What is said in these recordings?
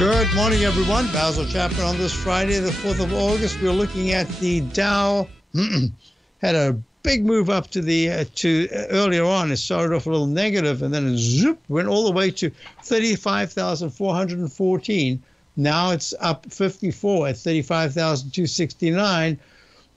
Good morning, everyone. Basil Chapman on this Friday, the 4th of August. We're looking at the Dow. had a big move up to the uh, to uh, earlier on. It started off a little negative, and then it zoop went all the way to 35,414. Now it's up 54 at 35,269.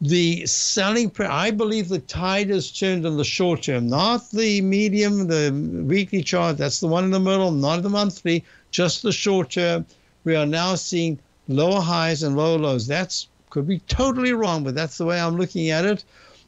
The selling, pre- I believe the tide has turned on the short term, not the medium, the weekly chart. That's the one in the middle, not the monthly just the short term. We are now seeing lower highs and lower lows. That's could be totally wrong, but that's the way I'm looking at it.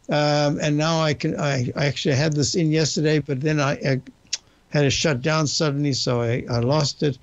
Um, and now I can. I, I, actually had this in yesterday, but then I, I had to shut down suddenly, so I, I lost it.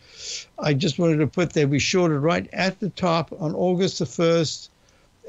I just wanted to put there we shorted right at the top on August the first,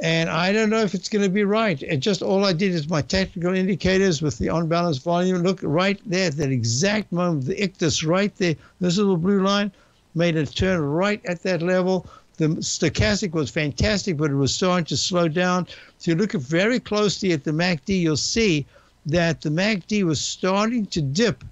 and I don't know if it's going to be right. It just all I did is my technical indicators with the on balance volume. Look right there at that exact moment, the ictus right there, this little blue line made a turn right at that level. The stochastic was fantastic, but it was starting to slow down. If you look very closely at the MACD, you'll see that the MACD was starting to dip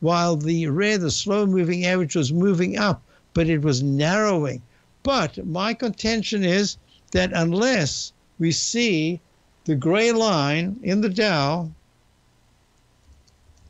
while the red, the slow moving average was moving up, but it was narrowing. But my contention is that unless we see the gray line in the Dow,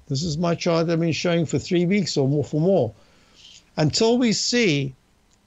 this is my chart I've been showing for three weeks or more for more, until we see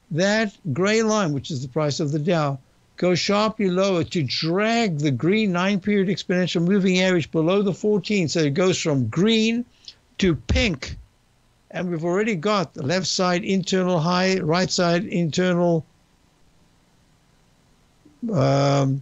that gray line, which is the price of the Dow, go sharply lower to drag the green nine period exponential moving average below the 14. So it goes from green to pink. And we've already got the left side internal high, right side internal um,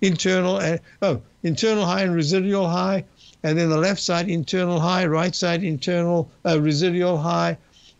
internal and oh internal high and residual high, and then the left side internal high, right side internal uh, residual high,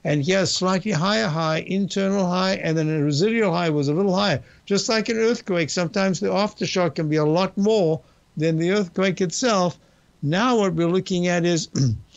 and here slightly higher high, internal high, and then the residual high was a little higher. Just like an earthquake, sometimes the aftershock can be a lot more than the earthquake itself. Now what we're looking at is,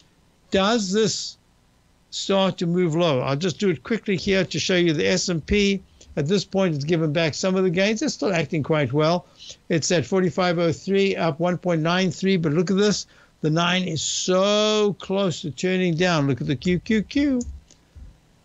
does this start to move low? I'll just do it quickly here to show you the S&P at this point, it's given back some of the gains. It's still acting quite well. It's at 45.03, up 1.93. But look at this. The 9 is so close to turning down. Look at the QQQ.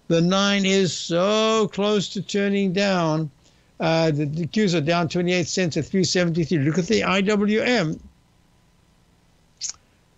The 9 is so close to turning down. Uh, the, the Qs are down 28 cents at 373. Look at the IWM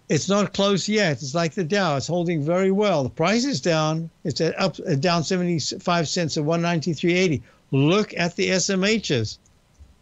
it's not close yet. It's like the Dow. It's holding very well. The price is down. It's at up uh, down 75 cents at 193.80. Look at the SMHs,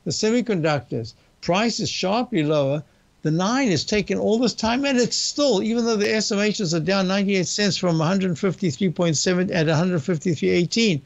the semiconductors. Price is sharply lower. The nine is taking all this time, and it's still, even though the estimations are down 98 cents from 153.7 at 153.18,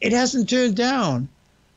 it hasn't turned down.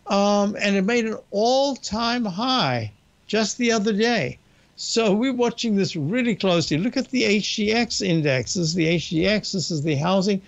Um, and it made an all-time high just the other day. So we're watching this really closely. Look at the HGX index. This is the HGX. This is the housing.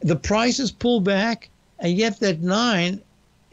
The prices pull back, and yet that nine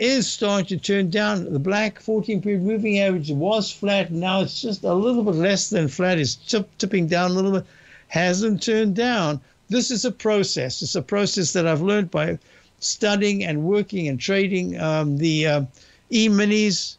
is starting to turn down. The black 14 period moving average was flat. Now it's just a little bit less than flat. It's tip, tipping down a little bit. Hasn't turned down. This is a process. It's a process that I've learned by studying and working and trading um, the uh, e-minis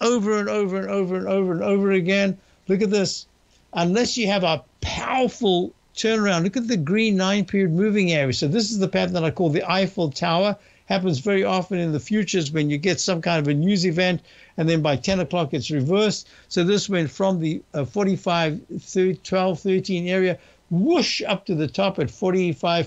over and over and over and over and over again. Look at this. Unless you have a powerful turnaround, look at the green nine period moving average. So this is the pattern that I call the Eiffel Tower. Happens very often in the futures when you get some kind of a news event and then by 10 o'clock it's reversed. So this went from the uh, 45, 30, 12, 13 area, whoosh up to the top at 45,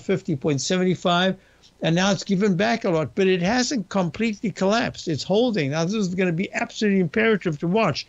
50.75 and now it's given back a lot, but it hasn't completely collapsed. It's holding. Now, this is going to be absolutely imperative to watch.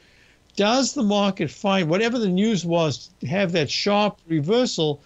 Does the market find whatever the news was to have that sharp reversal?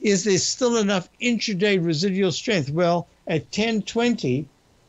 Is there still enough intraday residual strength? Well, at 1020,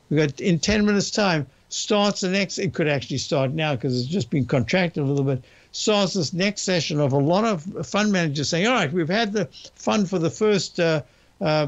we got in 10 minutes time starts the next. It could actually start now because it's just been contracted a little bit. Starts this next session of a lot of fund managers saying, "All right, we've had the fund for the first Uh, uh,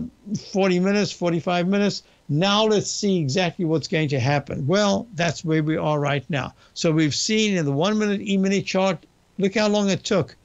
40 minutes, 45 minutes. Now let's see exactly what's going to happen. Well, that's where we are right now. So we've seen in the one minute E mini chart, look how long it took.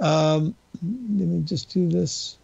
Um, let me just do this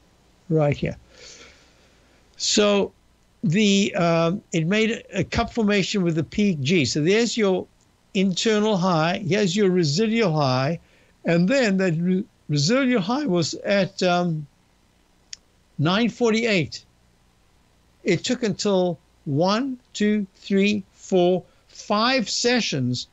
right here. So the um, it made a cup formation with the peak G. So there's your internal high. Here's your residual high, and then that re- residual high was at um, 948. It took until one, two, three, four, five sessions.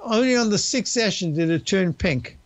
Only on the sixth session did it turn pink.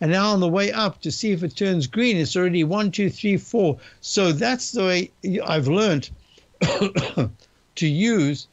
And now on the way up to see if it turns green, it's already one, two, three, four. So that's the way I've learned to use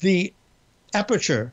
the aperture,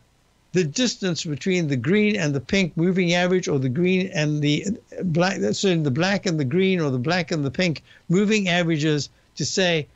the distance between the green and the pink moving average, or the green and the black, so the black and the green, or the black and the pink moving averages to say,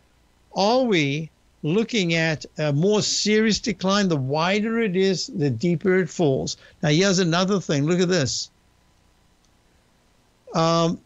are we looking at a more serious decline? The wider it is, the deeper it falls. Now, here's another thing. Look at this. Um,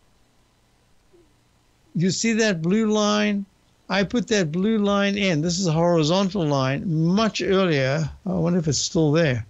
you see that blue line? I put that blue line in. This is a horizontal line much earlier. I wonder if it's still there.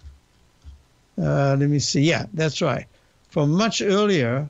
Uh, let me see. Yeah, that's right. From much earlier,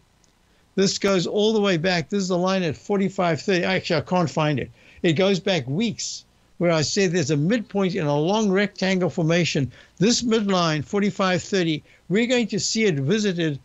this goes all the way back. This is the line at 4530. Actually, I can't find it. It goes back weeks where I say there's a midpoint in a long rectangle formation. This midline, 4530, we're going to see it visited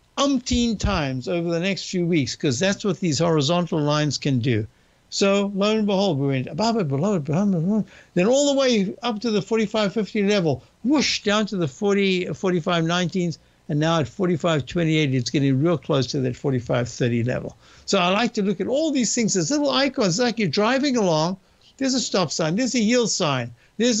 umpteen times over the next few weeks because that's what these horizontal lines can do. So lo and behold, we went above it, below it, below it. Then all the way up to the 45, 50 level, whoosh, down to the 40, 45, 19s. And now at 45, 28, it's getting real close to that 45, 30 level. So I like to look at all these things as little icons, like you're driving along. There's a stop sign. There's a yield sign. There's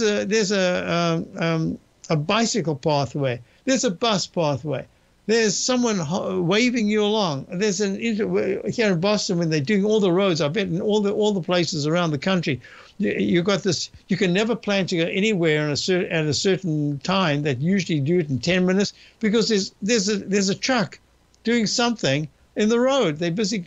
a there's a um, um, a bicycle pathway. There's a bus pathway. There's someone waving you along. There's an here in Boston when they're doing all the roads. I bet in all the all the places around the country, you've got this. You can never plan to go anywhere a certain, at a certain time. That usually do it in ten minutes because there's there's a there's a truck doing something in the road. They're busy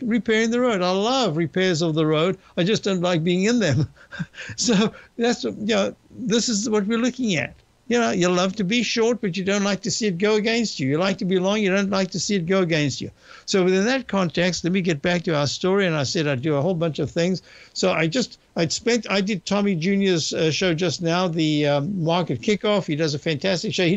repairing the road. I love repairs of the road. I just don't like being in them. so that's you know this is what we're looking at you know, you love to be short, but you don't like to see it go against you. You like to be long, you don't like to see it go against you. So within that context, let me get back to our story. And I said I'd do a whole bunch of things. So I just I'd spent I did Tommy Jr.'s uh, show just now, the um, market kickoff. He does a fantastic show. He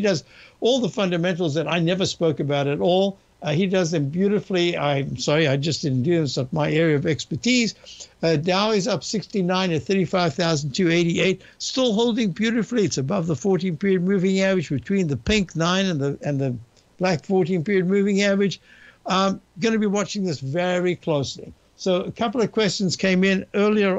does all the fundamentals that I never spoke about at all. Uh, he does them beautifully. I'm sorry, I just didn't do them. It's not my area of expertise. Uh, Dow is up 69 at 35,288, still holding beautifully. It's above the 14 period moving average between the pink 9 and the and the black 14 period moving average. I'm going to be watching this very closely. So a couple of questions came in earlier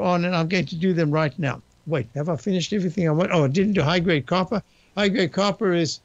on, and I'm going to do them right now. Wait, have I finished everything I want? Oh, I didn't do high grade copper. High grade copper is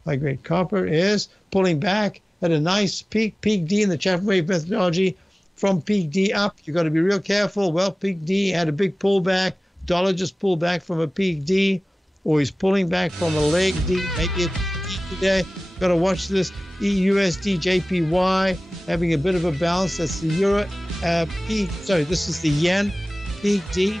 high grade copper is pulling back at a nice peak, peak D in the Chapman wave methodology from peak D up. you've got to be real careful. Well, peak D had a big pullback. Dollar just pulled back from a peak D, or he's pulling back from a leg D. Maybe it's peak today. Got to watch this EUSD JPY having a bit of a bounce. That's the euro uh, peak. Sorry, this is the yen peak D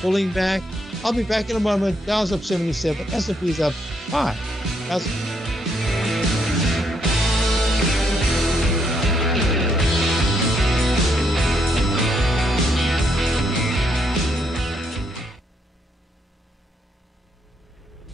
pulling back. I'll be back in a moment. Dow's up 77. S&P's up 5.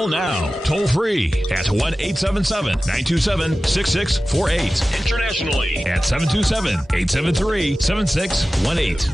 Call now, toll free at 1 877 927 6648. Internationally at 727 873 7618.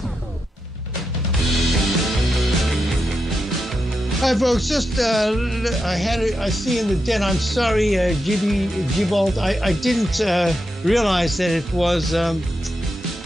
Hi, folks. Just uh, I had a, I see in the den. I'm sorry, uh, GB Gbolt. I, I didn't uh, realize that it was um,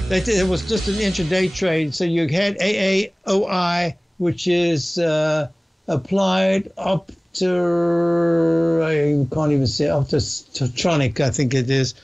that it was just an intraday trade. So you had AAOI, which is uh, applied up to I can't even say up to Tronic, I think it is.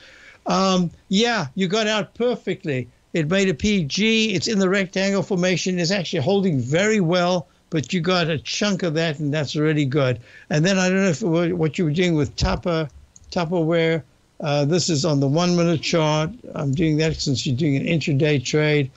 Um, yeah, you got out perfectly. It made a PG. It's in the rectangle formation. It's actually holding very well, but you got a chunk of that, and that's really good. And then I don't know if what you were doing with Tupper, Tupperware. Uh, this is on the one minute chart. I'm doing that since you're doing an intraday trade.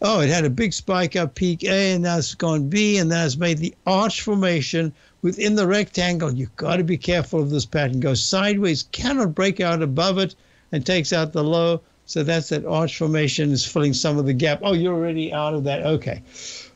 Oh, it had a big spike up peak A, and now it's gone B, and then it's made the arch formation within the rectangle. You've got to be careful of this pattern. Goes sideways, cannot break out above it, and takes out the low. So that's that arch formation is filling some of the gap. Oh, you're already out of that. Okay.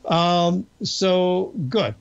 Um, so good.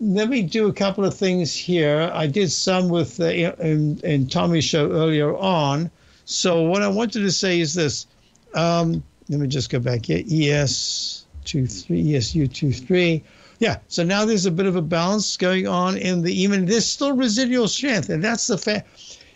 Let me do a couple of things here. I did some with uh, in, in Tommy's show earlier on. So what I wanted to say is this. Um, let me just go back here. ES two three ESU two three. Yeah. So now there's a bit of a balance going on in the even. There's still residual strength, and that's the fact.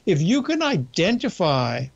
If you can identify,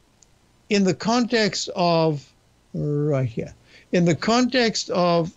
in the context of right here, in the context of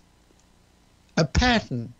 a pattern,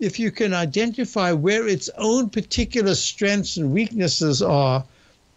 if you can identify where its own particular strengths and weaknesses are,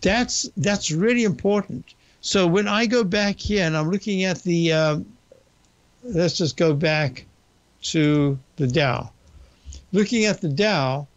that's that's really important. So when I go back here and I'm looking at the, um, let's just go back to the Dow. Looking at the Dow,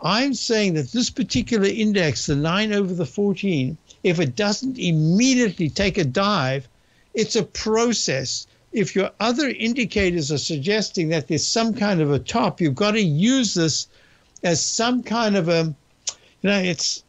I'm saying that this particular index, the 9 over the 14, if it doesn't immediately take a dive, it's a process. If your other indicators are suggesting that there's some kind of a top, you've got to use this as some kind of a, you know, it's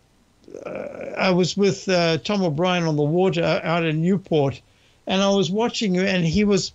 I was with uh, Tom O'Brien on the water out in Newport, and I was watching him, and he was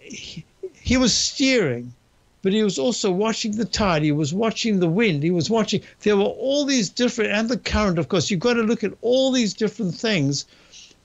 he, he was steering, but he was also watching the tide. He was watching the wind. He was watching. There were all these different, and the current, of course. You've got to look at all these different things.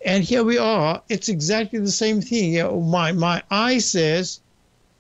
And here we are. It's exactly the same thing. You know, my my eye says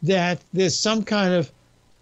that there's some kind of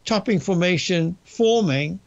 topping formation forming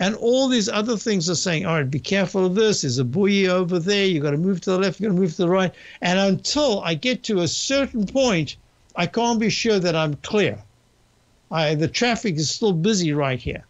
and all these other things are saying, all right, be careful of this. There's a buoy over there. You've got to move to the left. You've got to move to the right. And until I get to a certain point, I can't be sure that I'm clear. I, the traffic is still busy right here.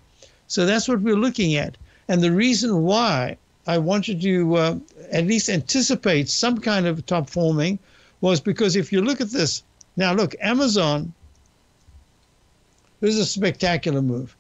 So that's what we're looking at. And the reason why I wanted to uh, at least anticipate some kind of top forming was because if you look at this, now look, Amazon, this is a spectacular move.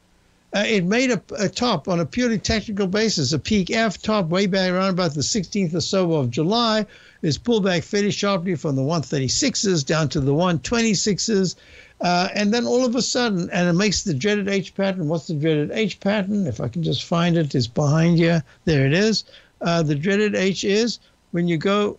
Uh, it made a, a, top on a purely technical basis, a peak F top way back around about the 16th or so of July. It's pulled back fairly sharply from the 136s down to the 126s. Uh, and then all of a sudden, and it makes the dreaded H pattern. What's the dreaded H pattern? If I can just find it, it's behind you. There it is. Uh, the dreaded H is when you go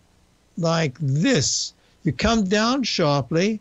like this, you come down sharply,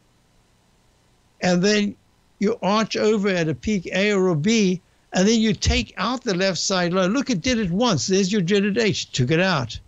and then you arch over at a peak A or a B, and then you take out the left side low. Look, it did it once. There's your dreaded H. Took it out.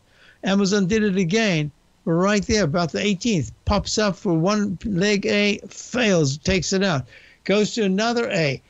Amazon did it again right there about the 18th. Pops up for one leg A, fails, takes it out. Goes to another A,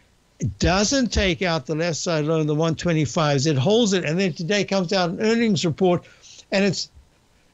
doesn't take out the left side low in the 125s. It holds it, and then today comes out an earnings report, and it's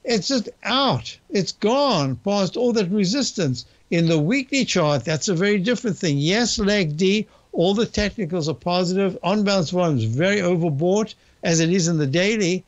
it's just out. It's gone past all that resistance. In the weekly chart, that's a very different thing. Yes, leg D, all the technicals are positive. On balance volume is very overbought, as it is in the daily.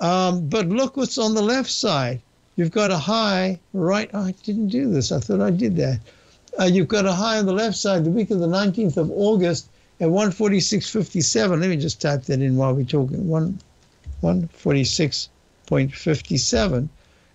Um, but look what's on the left side. You've got a high right. Oh, I didn't do this. I thought I did that. Uh, you've got a high on the left side the week of the 19th of August at 146.57. Let me just type that in while we're talking. One, 146.57.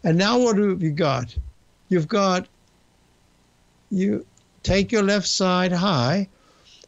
And now what have you got? You've got, you take your left side high.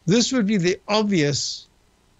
This would be the obvious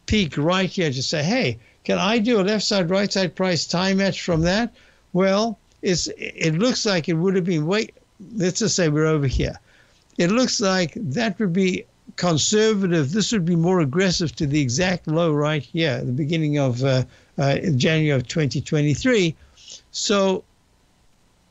peak right here to say, hey, can I do a left side, right side price time match from that? Well, it's, it looks like it would have been, wait, let's just say we're over here. It looks like that would be conservative. This would be more aggressive to the exact low right here, the beginning of uh, uh, January of 2023. So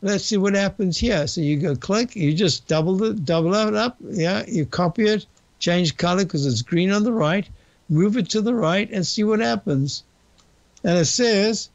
let's see what happens here. So you go click, you just double it, double it up. Yeah, you copy it, change color because it's green on the right, move it to the right, and see what happens. And it says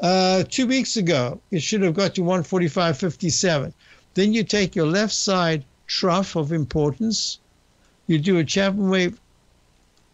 uh, two weeks ago, it should have got to 145.57. Then you take your left side trough of importance, you do a Chapman wave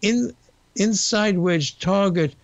in inside wedge target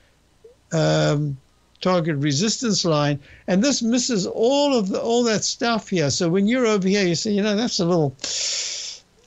um, target resistance line, and this misses all of the all that stuff here. So when you're over here, you say, you know, that's a little.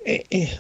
It, it,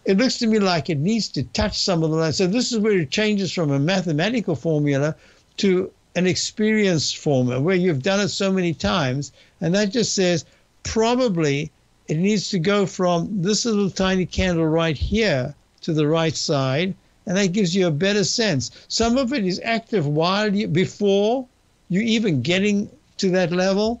it looks to me like it needs to touch some of the lines. So this is where it changes from a mathematical formula to an experience formula where you've done it so many times, and that just says probably it needs to go from this little tiny candle right here to the right side, and that gives you a better sense. Some of it is active while you before you even getting to that level,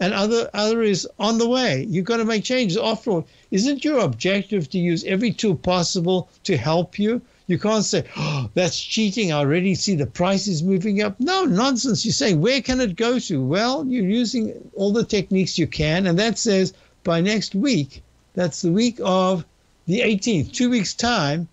and other other is on the way. You've got to make changes. After all, isn't your objective to use every tool possible to help you? You can't say, oh, that's cheating. I already see the price is moving up. No, nonsense. You're saying, where can it go to? Well, you're using all the techniques you can. And that says by next week, that's the week of the 18th, two weeks' time,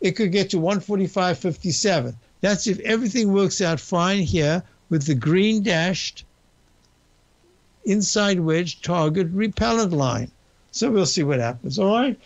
it could get to 145.57. That's if everything works out fine here with the green dashed inside wedge target repellent line. So we'll see what happens. All right.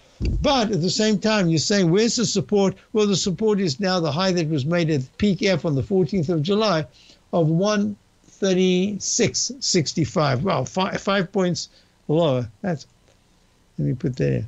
But at the same time, you're saying, where's the support? Well, the support is now the high that was made at peak F on the 14th of July of 136.65. Well, five, five points lower. That's, let me put there,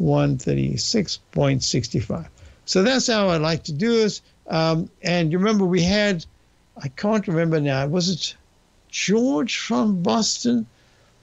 136.65. So that's how I like to do this. Um, and you remember we had, I can't remember now, was it George from Boston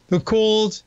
who called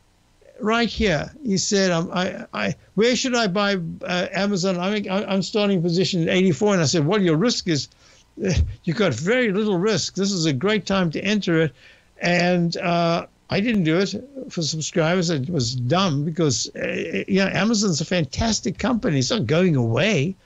right here. He said, I, I, where should I buy uh, Amazon? I'm, I'm starting position at 84. And I said, well, your risk is, you've got very little risk. This is a great time to enter it. And uh, I didn't do it for subscribers. It was dumb because, uh, you know, Amazon's a fantastic company. It's not going away.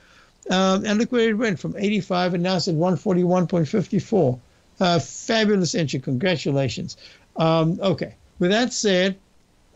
Um, and look where it went from 85 and now it's at 141.54. Uh, fabulous entry. Congratulations. Um, okay. With that said,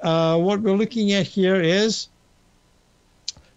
uh, what we're looking at here is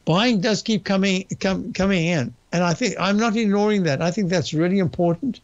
buying does keep coming com, coming in, and I think I'm not ignoring that. I think that's really important.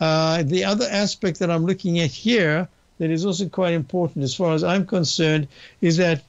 Uh, the other aspect that I'm looking at here that is also quite important, as far as I'm concerned, is that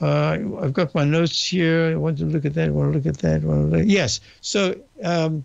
uh, I've got my notes here. I want to look at that. I want to look at that. I want to look. Yes. So um,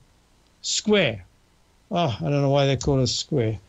square. Oh, I don't know why they call it square.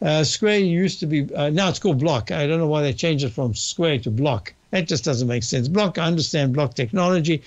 Uh, square used to be uh, now it's called block. I don't know why they changed it from square to block. That just doesn't make sense. Block, I understand block technology.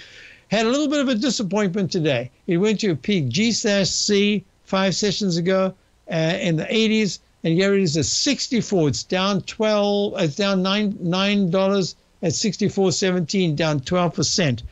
Had a little bit of a disappointment today. It went to a peak G C five sessions ago uh, in the 80s, and here it is at 64. It's down 12. It's down nine nine dollars at 64.17, down 12 percent.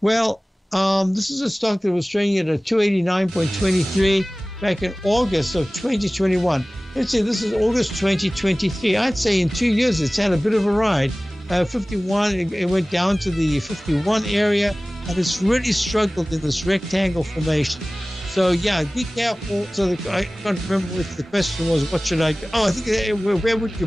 Well, um, this is a stock that was trading at a 289.23 back in August of 2021. Let's see, this is August 2023. I'd say in two years it's had a bit of a ride. Uh, 51, it, went down to the 51 area, and it's really struggled in this rectangle formation. So yeah, be careful. So the, I can't remember what the question was. What should I? do? Oh, I think uh, where, would you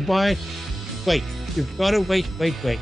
buy it? Wait, you've got to wait, wait, wait.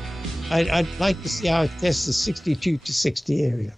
I'd, I'd like to see how it tests the 62 to 60 area.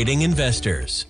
educating investors.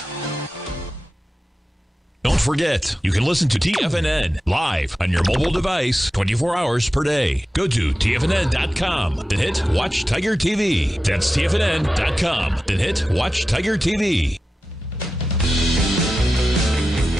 Forget, you can listen to TFNN live on your mobile device 24 hours per day. Go to TFNN.com, then hit Watch Tiger TV. That's TFNN.com, then hit Watch Tiger TV.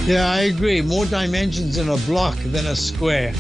Yeah, I agree. More dimensions in a block than a square.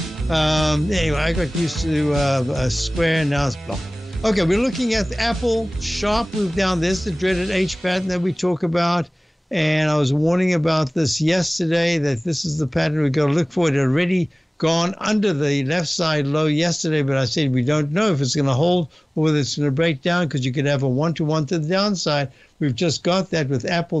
Um, anyway, I got used to uh, a square, now it's block. Okay, we're looking at the Apple sharp move down. There's the dreaded H pattern that we talk about. And I was warning about this yesterday that this is the pattern we've got to look for. It already gone under the left side low yesterday, but I said we don't know if it's going to hold or whether it's going to break down because you could have a one to one to the downside. We've just got that with Apple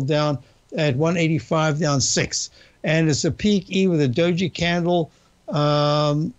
down at 185, down six. And it's a peak E with a doji candle. Um,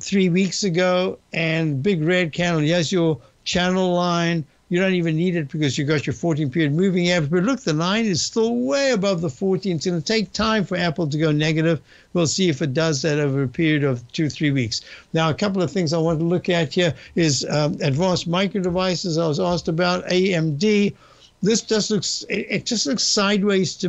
three weeks ago, and big red candle. Yes, your channel line. You don't even need it because you've got your 14 period moving average. But look, the line is still way above the 14. It's going to take time for Apple to go negative. We'll see if it does that over a period of two, three weeks. Now, a couple of things I want to look at here is um, advanced micro devices. I was asked about AMD. This just looks, it just looks sideways to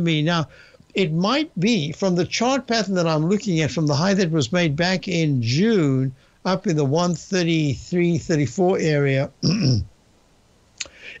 me. Now, it might be from the chart pattern that I'm looking at from the high that was made back in June up in the 133, 34 area.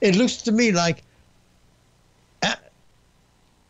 it looks to me like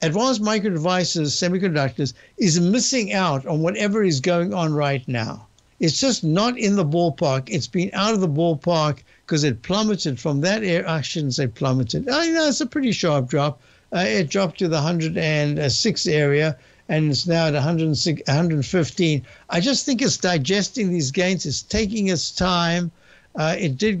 advanced micro devices, semiconductors, is missing out on whatever is going on right now. It's just not in the ballpark. It's been out of the ballpark because it plummeted from that area. I shouldn't say plummeted. I know it's a pretty sharp drop. Uh, it dropped to the 106 area and it's now at 106, 115. I just think it's digesting these gains. It's taking its time. Uh, it did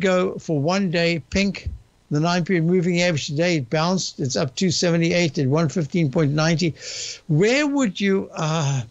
go for one day pink. The nine period moving average today it bounced. It's up 278 at 115.90. Where would you uh,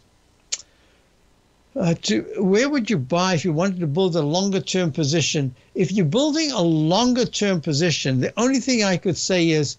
uh, to where would you buy if you wanted to build a longer term position? If you're building a longer term position, the only thing I could say is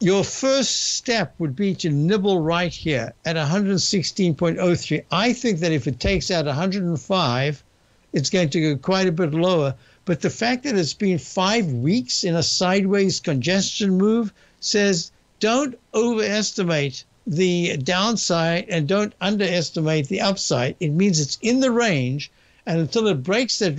your first step would be to nibble right here at 116.03. I think that if it takes out 105, it's going to go quite a bit lower. But the fact that it's been five weeks in a sideways congestion move says don't overestimate the downside and don't underestimate the upside. It means it's in the range. And until it breaks that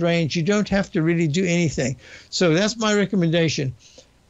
range, you don't have to really do anything. So that's my recommendation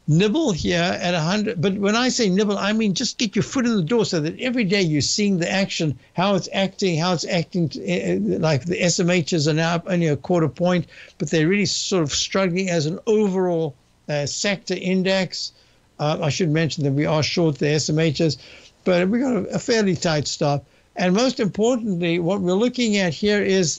nibble here at 100 but when i say nibble i mean just get your foot in the door so that every day you're seeing the action how it's acting how it's acting uh, like the smhs are now only a quarter point but they're really sort of struggling as an overall uh, sector index. Uh, i should mention that we are short the smhs but we got a, a, fairly tight stop. And most importantly what we're looking at here is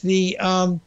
the um,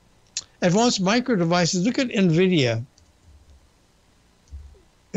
advanced micro devices. Look at nvidia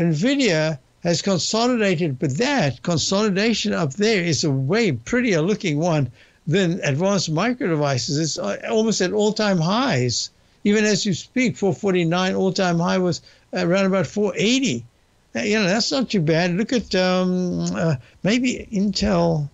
NVIDIA has consolidated, but that consolidation up there is a way prettier looking one than advanced micro devices. It's uh, almost at all time highs. Even as you speak, 449 all time high was around about 480. You know, that's not too bad. Look at um, uh, maybe Intel.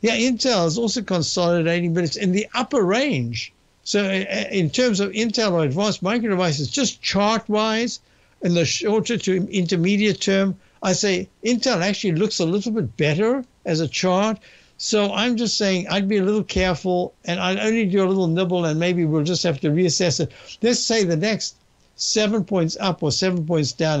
Yeah, Intel is also consolidating, but it's in the upper range. So, uh, in terms of Intel or advanced micro devices, just chart wise, in the shorter to intermediate term, I say Intel actually looks a little bit better as a chart. So I'm just saying I'd be a little careful and I'd only do a little nibble and maybe we'll just have to reassess it. Let's say the next seven points up or seven points down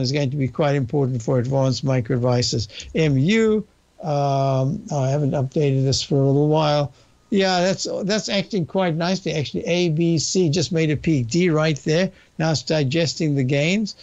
is going to be quite important for advanced micro devices. MU, um, I haven't updated this for a little while. Yeah, that's that's acting quite nicely. Actually, ABC just made a peak D right there. Now it's digesting the gains.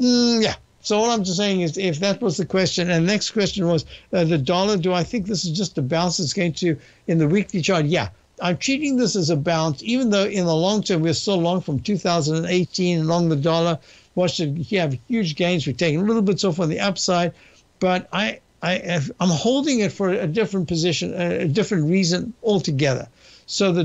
Mm, yeah. So all I'm just saying is, if that was the question, and next question was uh, the dollar. Do I think this is just a bounce that's going to in the weekly chart? Yeah, I'm treating this as a bounce, even though in the long term we're still long from 2018 along the dollar. Watch it, you have huge gains. We're taking a little bits off on the upside, but I, I, I'm holding it for a different position, a different reason altogether. So the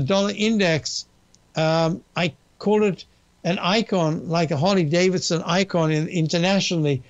dollar index, um, I call it an icon like a Harley Davidson icon in, internationally,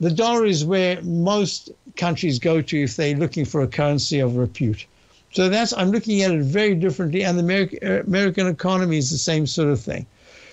the dollar is where most countries go to if they're looking for a currency of repute. So that's I'm looking at it very differently, and the American, uh, American economy is the same sort of thing.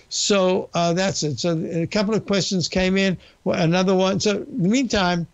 So uh, that's it. So a couple of questions came in. Another one. So in the meantime,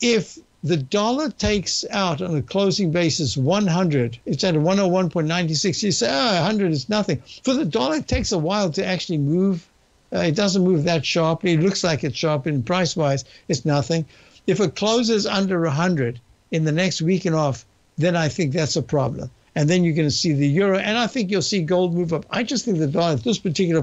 if the dollar takes out on a closing basis 100. It's at 101.96. You say, oh, 100 is nothing. For the dollar, it takes a while to actually move. Uh, it doesn't move that sharply. It looks like it's sharp in price wise. It's nothing. If it closes under 100 in the next week and off, then I think that's a problem. And then you're going to see the euro, and I think you'll see gold move up. I just think the dollar at this particular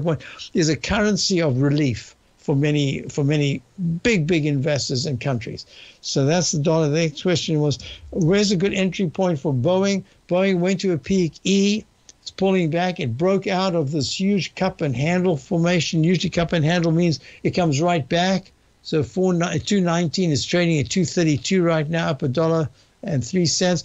point is a currency of relief for many for many big big investors and countries. So that's the dollar. The next question was, where's a good entry point for Boeing? Boeing went to a peak E. It's pulling back. It broke out of this huge cup and handle formation. Usually, cup and handle means it comes right back. So 219 is trading at 232 right now, up a dollar and three cents.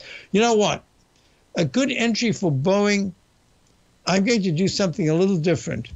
You know what? a good entry for Boeing, I'm going to do something a little different.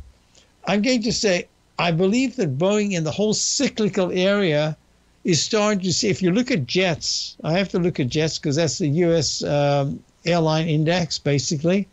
I'm going to say I believe that Boeing in the whole cyclical area is starting to see. If you look at jets, I have to look at jets because that's the U.S. Um, airline index, basically.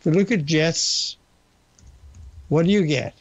If you look at jets, what do you get?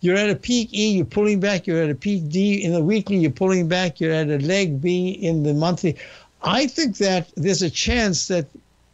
You're at a peak E, you're pulling back. You're at a peak D in the weekly, you're pulling back. You're at a leg B in the monthly. I think that there's a chance that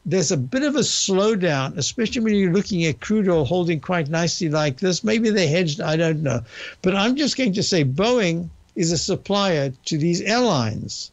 there's a bit of a slowdown, especially when you're looking at crude oil holding quite nicely like this. Maybe they hedged, I don't know. But I'm just going to say Boeing is a supplier to these airlines,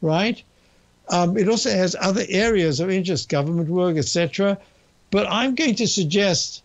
right? Um, it also has other areas of interest, government work, etc. But I'm going to suggest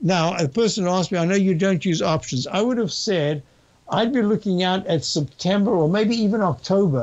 now, a person asked me, I know you don't use options. I would have said I'd be looking out at September or maybe even October,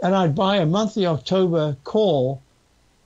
and I'd buy a monthly October call.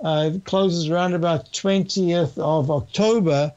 Uh, it closes around about 20th of October,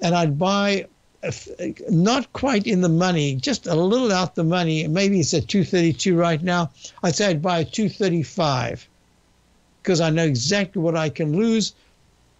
and I'd buy not quite in the money, just a little out the money. Maybe it's at 232 right now. I'd say I'd buy a 235 because I know exactly what I can lose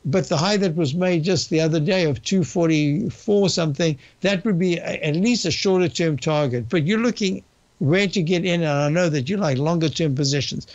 but the high that was made just the other day of 244 something, that would be a, at least a shorter term target. But you're looking where to get in, and I know that you like longer term positions.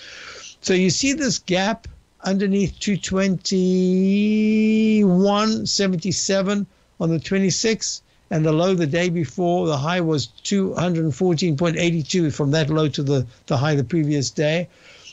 So you see this gap underneath 221.77 on the 26th, and the low the day before, the high was 214.82 from that low to the, the high the previous day.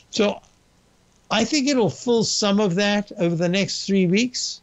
So I think it'll fill some of that over the next three weeks.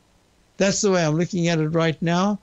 That's the way I'm looking at it right now.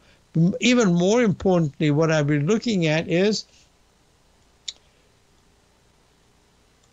Even more importantly, what I've been looking at is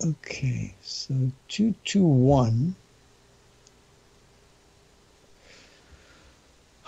okay, so 221.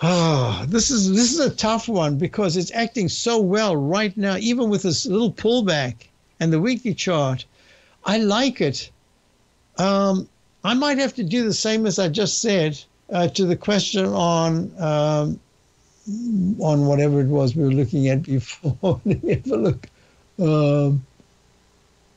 Oh, this is this is a tough one because it's acting so well right now, even with this little pullback and the weekly chart. I like it. Um, I might have to do the same as I just said uh, to the question on um, on whatever it was we were looking at before. Let me have a look. Um,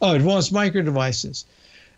oh, advanced micro devices.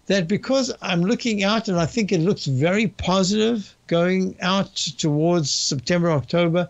That because I'm looking out and I think it looks very positive going out towards September, October.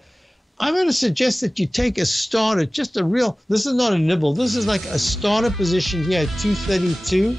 I'm going to suggest that you take a starter, just a real. This is not a nibble. This is like a starter position here at 232.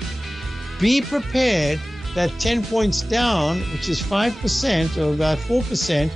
Be prepared that 10 points down, which is 5% or about 4%,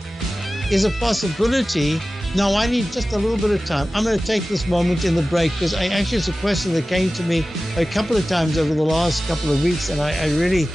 is a possibility. Now, I need just a little bit of time. I'm going to take this moment in the break because I actually, it's a question that came to me a couple of times over the last couple of weeks, and I, I really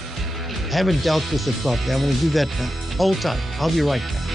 haven't dealt with it properly. I'm going to do that now. Hold tight. I'll be right back.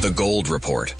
The Gold Report.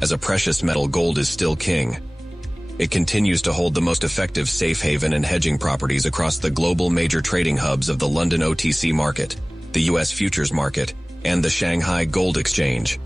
As a precious metal, gold is still king it continues to hold the most effective safe haven and hedging properties across the global major trading hubs of the London OTC market, the US futures market, and the Shanghai Gold Exchange.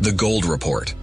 The Gold Report.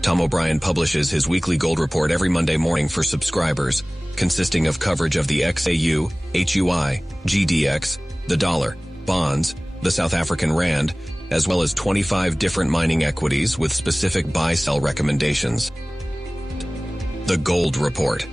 Tom O'Brien publishes his weekly gold report every Monday morning for subscribers, consisting of coverage of the XAU, HUI, GDX, the dollar, bonds, the South African rand, as well as 25 different mining equities with specific buy-sell recommendations. The Gold Report.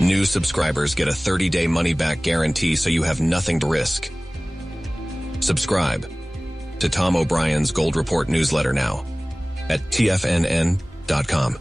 New subscribers get a 30-day money-back guarantee so you have nothing to risk. Subscribe to Tom O'Brien's Gold Report newsletter now at tfnn.com.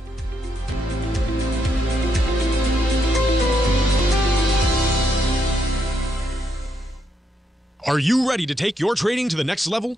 Are you ready to take your trading to the next level?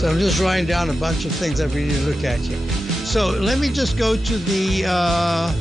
So I'm just writing down a bunch of things that we need to look at here. So let me just go to the. Uh,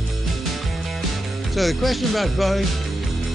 so the question about Boeing.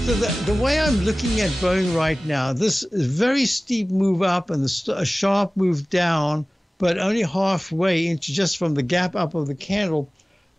So the, the way I'm looking at Boeing right now, this is very steep move up and the, a sharp move down, but only halfway into just from the gap up of the candle,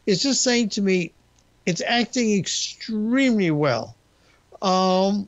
is just saying to me, it's acting extremely well. Um,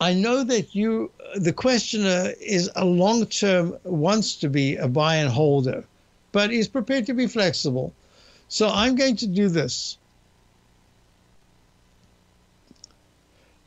I know that you, the questioner, is a long term, wants to be a buy and holder, but is prepared to be flexible. So I'm going to do this.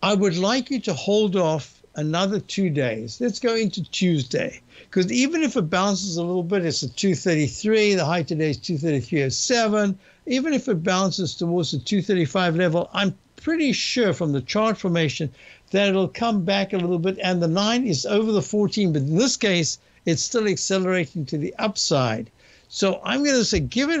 I would like you to hold off another two days. Let's go into Tuesday. Because even if it bounces a little bit, it's a 233. The high today is 233.07. Even if it bounces towards the 235 level, I'm pretty sure from the chart formation that it'll come back a little bit. And the 9 is over the 14, but in this case, it's still accelerating to the upside. So I'm going to say give it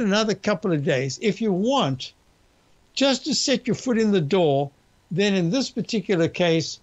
another couple of days. If you want, just to set your foot in the door, then in this particular case,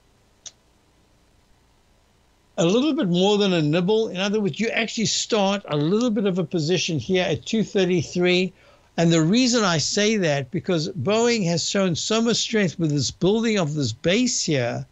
a little bit more than a nibble. In other words, you actually start a little bit of a position here at 233 and the reason I say that, because Boeing has shown so much strength with this building of this base here,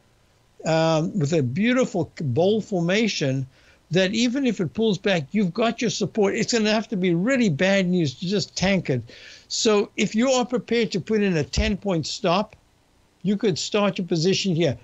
um, with a beautiful bowl formation, that even if it pulls back, you've got your support. It's going to have to be really bad news to just tank it. So if you are prepared to put in a 10 point stop, you could start your position here.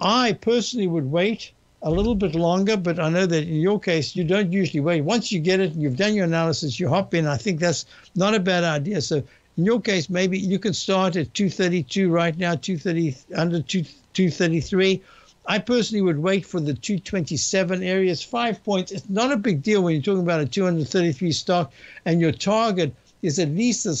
I personally would wait a little bit longer, but I know that in your case, you don't usually wait. Once you get it and you've done your analysis, you hop in. I think that's not a bad idea. So in your case, maybe you can start at 232 right now, 230 under 2, 233. I personally would wait for the 227 areas, five points. It's not a big deal when you're talking about a 233 stock and your target is at least as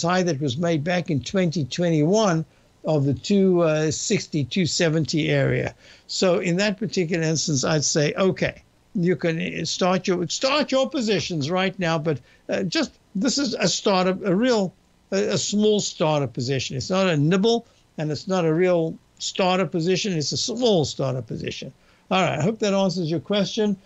high that was made back in 2021 of the 260, 270 area. So in that particular instance, I'd say, okay, you can start your start your positions right now, but uh, just this is a startup, a real, a, a small startup position. It's not a nibble, and it's not a real startup position. It's a small startup position. All right, I hope that answers your question.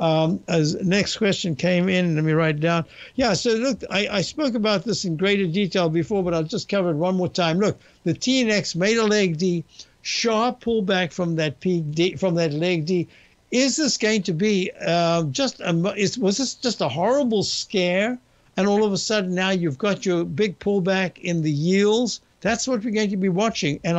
Um, as next question came in, let me write it down. Yeah, so look, I, I spoke about this in greater detail before, but I'll just cover it one more time. Look, the TNX made a leg D, sharp pullback from that peak D, from that leg D. Is this going to be uh, just a, is, was this just a horrible scare? And all of a sudden now you've got your big pullback in the yields. That's what we're going to be watching. And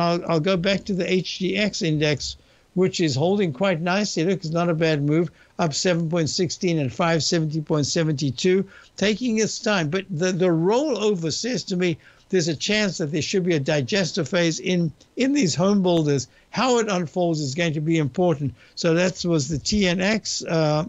I'll, I'll go back to the HGX index, which is holding quite nicely. Look, it's not a bad move up 7.16 and 570.72, taking its time. But the, the rollover says to me there's a chance that there should be a digestive phase in, in these home builders. How it unfolds is going to be important. So that was the TNX uh,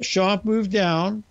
sharp move down.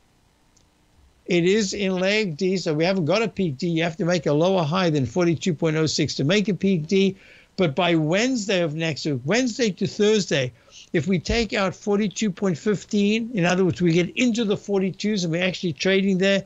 It is in leg D, so we haven't got a peak D. You have to make a lower high than 42.06 to make a peak D. But by Wednesday of next week, Wednesday to Thursday, If we take out 42.15, in other words, we get into the 42s and we're actually trading there,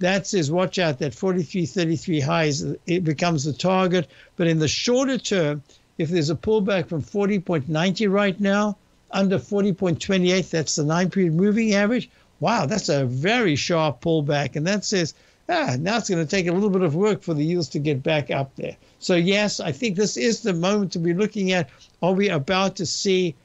that says watch out that 43.33 highs, it becomes the target. But in the shorter term, if there's a pullback from 40.90 right now, under 40.28, that's the nine period moving average. Wow, that's a very sharp pullback. And that says, ah, now it's going to take a little bit of work for the yields to get back up there. So, yes, I think this is the moment to be looking at are we about to see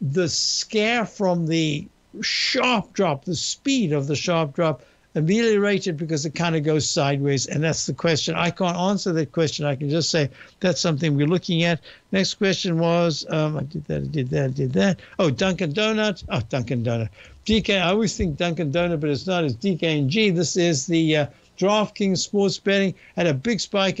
the scare from the sharp drop, the speed of the sharp drop, ameliorated because it kind of goes sideways? And that's the question. I can't answer that question. I can just say that's something we're looking at. Next question was um, I did that, I did that, I did that. Oh, Dunkin' Donuts. Oh, Dunkin' Donut. DK, I always think Dunkin' Donut, but it's not. It's DKNG. This is the uh, DraftKings sports betting had a big spike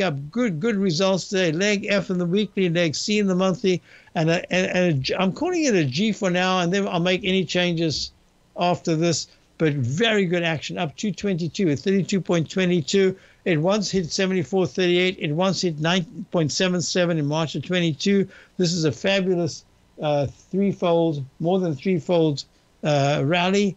up. Good, good results today. Leg F in the weekly, leg C in the monthly, and, a, and, a, I'm calling it a G for now, and then I'll make any changes after this. But very good action, up 222 at 32.22. It once hit 74.38. It once hit 9.77 in March of 22. This is a fabulous uh, threefold, more than threefold uh, rally.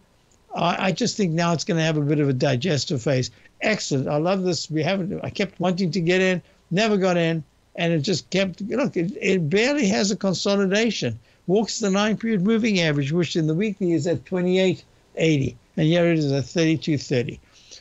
I, I just think now it's going to have a bit of a digestive phase excellent. I love this. We haven't. I kept wanting to get in, never got in, and it just kept. Look, it, it barely has a consolidation. Walks the nine period moving average, which in the weekly is at 28.80, and here it is at 32.30.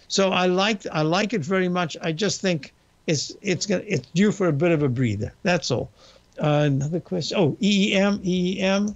So I like I like it very much. I just think it's it's gonna it's due for a bit of a breather. That's all. Uh, another question. Oh, EEM, EEM.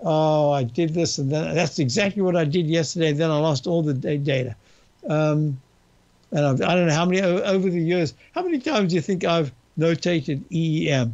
Oh, I did this, and then that's exactly what I did yesterday. Then I lost all the data. Um, and I've, I do not know how many over the years. How many times do you think I've notated EEM?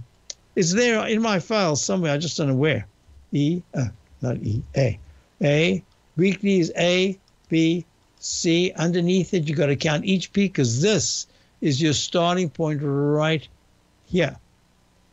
It's there in my files somewhere. I just don't know where. E, uh, not E, A. A, weekly is A, B, C. Underneath it, you've got to count each peak because this is your starting point right here.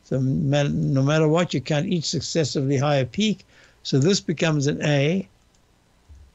So no matter what, you count each successively higher peak. So this becomes an A,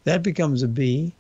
that becomes a B,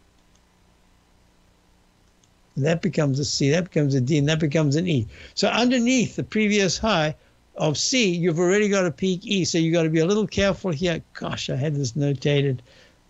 that becomes a C, that becomes a D, and that becomes an E. So underneath the previous high of C, you've already got a peak E. So you've got to be a little careful here. Gosh, I had this notated.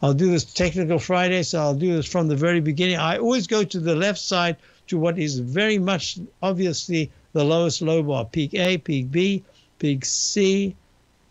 I'll do this technical Friday, so I'll do this from the very beginning. I always go to the left side to what is very much obviously the lowest low bar peak A, peak B, peak C,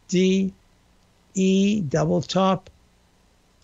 D, E, double top,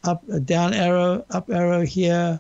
up, down arrow, up arrow here,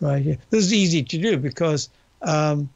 right here. This is easy to do because um,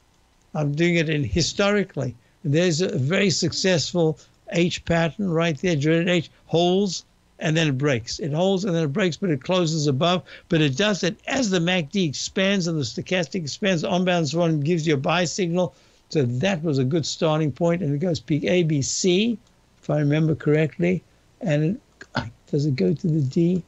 I'm doing it in historically. There's a very successful H pattern right there, dreaded H, holds and then it breaks. It holds and then it breaks, but it closes above. But it does it as the MACD expands and the stochastic expands. The on-balance one gives you a buy signal. So that was a good starting point, and it goes peak A, B, C, if I remember correctly. And it, does it go to the D,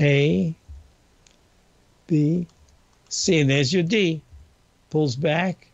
A, B, See, and there's your D. Pulls back.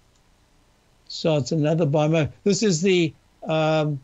So it's another buy. This is the um,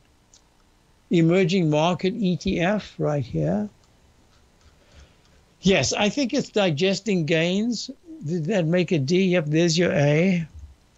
emerging market ETF right here. Yes, I think it's digesting gains. Did that make a D? Yep, there's your A.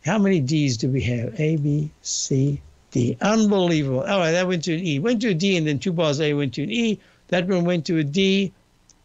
How many D's do we have? A, B, C, D. Unbelievable. All right, that went to an E. Went to a D, and then two bars A went to an E. That one went to a D,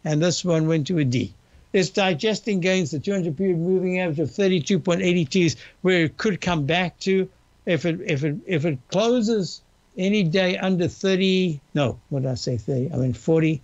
and this one went to a D. It's digesting gains. The 200 period moving average of 32.82 is where it could come back to if it if it if it closes any day under 30. No, what did I say? 30. I mean 40.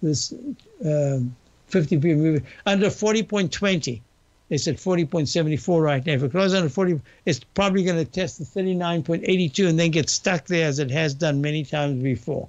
This um, 50 period moving under 40.20. It's at 40.74 right now. If it closes under 40, it's probably going to test the 39.82 and then get stuck there as it has done many times before.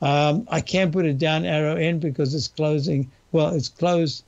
Um, I can't put a down arrow in because it's closing well, it's closed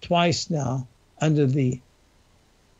twice now under the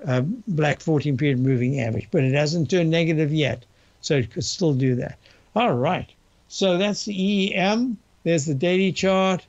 uh, black 14 period moving average, but it hasn't turned negative yet. So it could still do that. All right. So that's the EEM. There's the daily chart.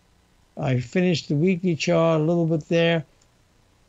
I finished the weekly chart a little bit there.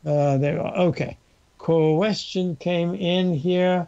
Uh, there. Okay. Question came in here.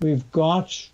We've got.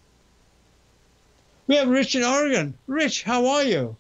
We have Rich in Oregon. Rich, how are you?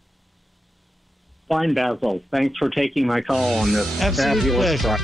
Fine, Basil. Thanks for taking my call on this Absolute fabulous pleasure.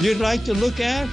You'd like to look at?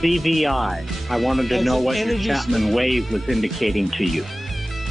CVI. I wanted to That's know what your Chapman wave was indicating to you.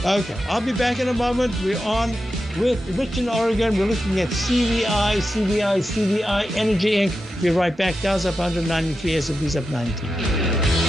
Okay, I'll be back in a moment. We're on with Rich in Oregon. We're looking at CVI, CVI, CVI Energy Inc. Be right back. Dow's up 193, S&P's up 19.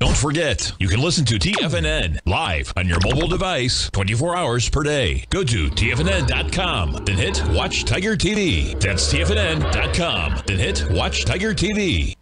Don't forget, you can listen to TFNN live on your mobile device 24 hours per day. Go to TFNN.com, then hit Watch Tiger TV. That's TFNN.com, then hit Watch Tiger TV.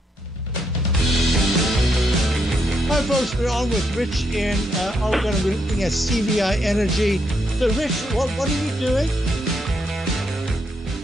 Hi, folks. We're on with Rich in uh, Oregon. We're going to be looking at CVI Energy. So, Rich, what, what are you doing?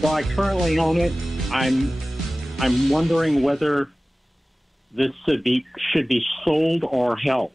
Well, I currently own it. I'm I'm wondering whether this should be should be sold or held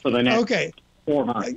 for the next okay. four months.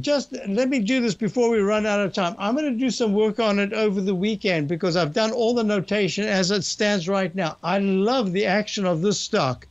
Just let me do this before we run out of time. I'm going to do some work on it over the weekend because I've done all the notation as it stands right now. I love the action of this stock.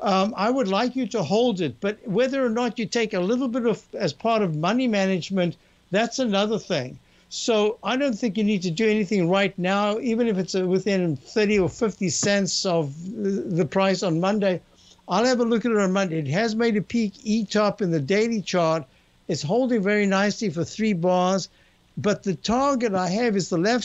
Um, I would like you to hold it, but whether or not you take a little bit of as part of money management, that's another thing. So I don't think you need to do anything right now, even if it's within 30 or 50 cents of the price on Monday. I'll have a look at it on Monday. It has made a peak E top in the daily chart. It's holding very nicely for three bars, but the target I have is the left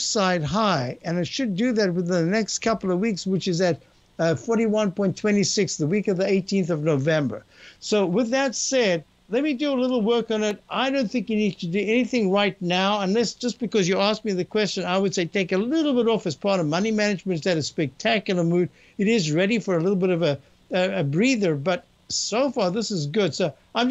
side high, and it should do that within the next couple of weeks, which is at uh, 41.26, the week of the 18th of November. So, with that said, let me do a little work on it. I don't think you need to do anything right now, unless just because you asked me the question, I would say take a little bit off as part of money management. It's at a spectacular mood. It is ready for a little bit of a, a, a breather, but so far this is good. So I'm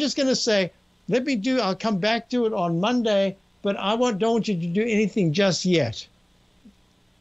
just going to say, let me do, I'll come back to it on Monday, but I want, don't want you to do anything just yet.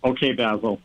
Okay, Basil.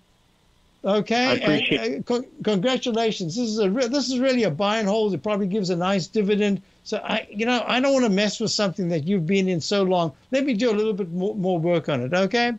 Okay, I appreciate- and, uh, con- congratulations. This is a re- this is really a buy and hold. It probably gives a nice dividend. So I, you know, I don't want to mess with something that you've been in so long. Let me do a little bit more, more work on it. Okay.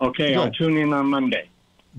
Okay, I'll tune in on Monday.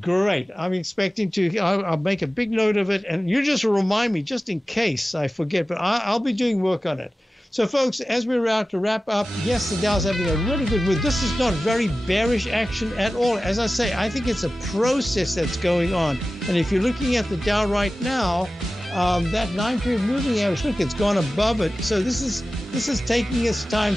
Great. I'm expecting to. I'll, I'll make a big note of it, and you just remind me, just in case I forget. But I, I'll be doing work on it. So, folks, as we're about to wrap up, yes, the Dow's having a really good move. This is not very bearish action at all. As I say, I think it's a process that's going on. And if you're looking at the Dow right now, um, that nine-period moving average, look, it's gone above it. So this is this is taking its time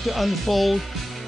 to unfold.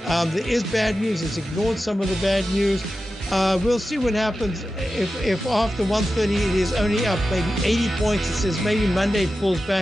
Um, there is bad news. It's ignored some of the bad news. Uh, we'll see what happens if, if after 1:30 it is only up maybe 80 points. It says maybe Monday it pulls back.